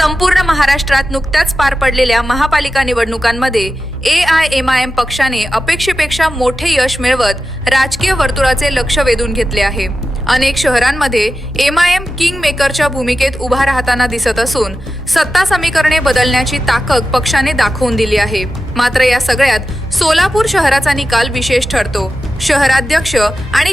संपूर्ण महाराष्ट्रात नुकत्याच पार पडलेल्या महापालिका निवडणुकांमध्ये A I M I M पक्षाने अपेक्षेपेक्षा मोठे यश मिळवत राजकीय वर्तुळाचे लक्ष वेधून घेतले आहे. अनेक शहरांमध्ये एम आय एम किंग मेकरच्या भूमिकेत उभा राहताना दिसत असून सत्ता समीकरणे बदलण्याची ताकद पक्षाने दाखवून दिली आहे. मात्र या सगळ्यात सोलापूर शहराचा निकाल विशेष ठरतो. शहराध्यक्ष आणि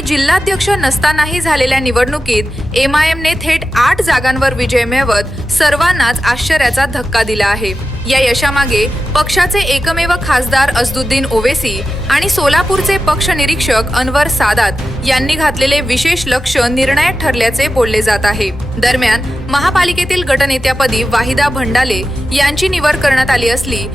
जिल्हाध्यक्ष नसतानाही झालेल्या निवडणुकीत एम आय एमने थेट आठ जागांवर विजय मिळवत सर्वांनाच आश्चर्याचा धक्का दिला आहे. या यशामागे पक्षाचे एकमेव खासदार असदुद्दीन ओवेसी आणि सोलापूरचे पक्ष निरीक्षक अनवर सादात यांनी घातलेले विशेष लक्ष निर्णायक ठरल्याचे बोलले जात आहे. दरम्यान महापालिकेतील गटनेत्यापदी वाहिदा भंडाले यांची निवड करण्यात आली असली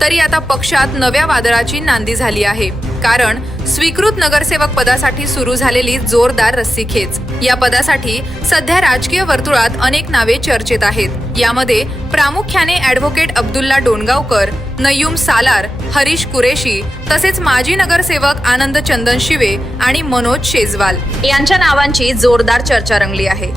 तरी आता पक्षात नव्या वादळाची नांदी झाली आहे. कारण स्वीकृत नगरसेवक पदासाठी सुरू झालेली जोरदार रस्सीखेच. या पदासाठी सध्या राजकीय वर्तुळात अनेक नावे चर्चेत आहेत. यामध्ये प्रामुख्याने ॲडव्होकेट अब्दुल्ला डोणगावकर नय्यूम सालार हरीश कुरेशी तसेच माजी नगरसेवक आनंद चंदन शिवे आणि मनोज शेजवाल. यांच्या नावांची जोरदार चर्चा रंगली आहे.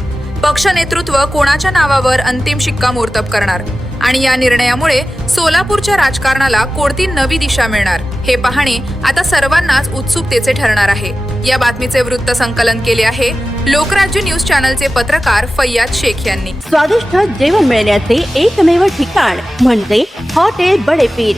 पक्ष नेतृत्व कोणाच्या नावावर अंतिम शिक्कामोर्तब करणार? आणि या निर्णयामुळे सोलापूरच्या राजकारणाला कोणती नवी दिशा मिळणार? हे पाहणे आता सर्वांनाच उत्सुकतेचे ठरणार आहे. या बातमीचे वृत्त संकलन केले आहे लोकराज्य न्यूज चॅनलचे पत्रकार फैयाद शेख यांनी. स्वादिष्ट जेवण मिळण्याचे एकमेव ठिकाण म्हणजे हॉटेल बडेपीर.